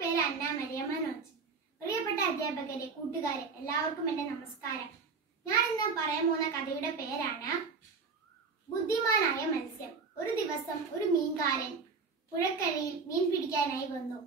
പേര് അന്ന മരിയ മനോജ് പ്രിയപ്പെട്ട അധ്യാപകരെ കൂട്ടുകാരെ എല്ലാവർക്കും എന്റെ നമസ്കാരം. ഞാൻ ഇന്ന് പറയാൻ പോകുന്ന കഥയുടെ പേരാണ് ബുദ്ധിമാനായ മത്സ്യം. ഒരു ദിവസം ഒരു മീൻകാരൻ പുഴക്കരയിൽ മീൻ പിടിക്കാനായി വന്നു.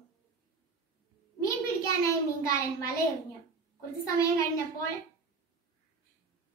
മീൻ പിടിക്കാനായി മീൻകാരൻ വലയെറിഞ്ഞു. കുറച്ചു സമയം കഴിഞ്ഞപ്പോൾ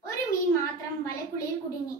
ഒരു മീൻ മാത്രം വലക്കുള്ളിൽ കുടുങ്ങി.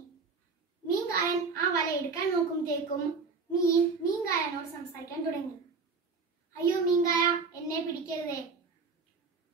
മീൻകാരൻ ആ വല എടുക്കാൻ നോക്കുമ്പോഴേക്കും മീൻ മീൻകാരനോട് സംസാരിക്കാൻ തുടങ്ങി. അയ്യോ മീൻകാര എന്നെ പിടിക്കരുതേ.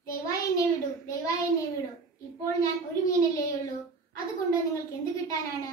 ദയവായി എന്നെ വിടൂ ദയവായി എന്നെ വിടൂ. ഇപ്പോൾ ഞാൻ ഒരു മീനല്ലേ ഉള്ളൂ. അതുകൊണ്ട് നിങ്ങൾക്ക് എന്ത് കിട്ടാനാണ്?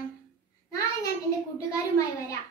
നാളെ ഞാൻ എന്റെ കൂട്ടുകാരുമായി വരാം.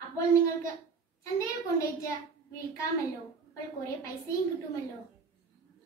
അപ്പോൾ നിങ്ങൾക്ക് ചന്തയിൽ കൊണ്ടുപോയിട്ട് വിൽക്കാമല്ലോ. അപ്പോൾ കുറെ പൈസയും കിട്ടുമല്ലോ.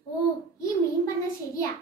ഓ ഈ മീൻ പറഞ്ഞ ശരിയാ.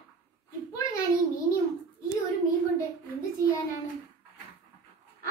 ഇപ്പോൾ ഞാൻ ഈ മീനും ഈ ഒരു മീൻ കൊണ്ട് എന്ത് ചെയ്യാനാണ്?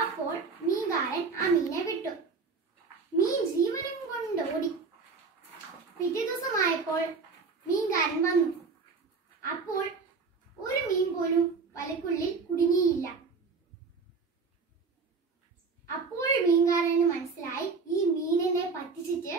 അപ്പോൾ മീൻകാരൻ ആ മീനെ വിട്ടു മീൻ ജീവനും കൊണ്ട് ഓടി പിറ്റേ ദിവസമായപ്പോൾ മീൻകാരൻ വന്നു. അപ്പോൾ ഒരു മീൻ പോലും വലക്കുള്ളിൽ കുടുങ്ങിയില്ല. അപ്പോൾ മീൻകാരന് മനസ്സിലായി ഈ മീനിനെ പറ്റിച്ചിട്ട്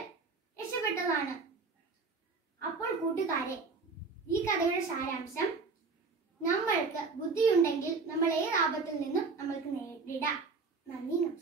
രക്ഷപ്പെട്ടതാണ്. അപ്പോൾ കൂട്ടുകാരെ ഈ കഥയുടെ സാരാംശം നമ്മൾക്ക് ബുദ്ധിയുണ്ടെങ്കിൽ നമ്മൾ ഏത് ആപത്തിൽ നിന്നും നമ്മൾക്ക് നേരിടാം. നന്ദി നമസ്കാരം.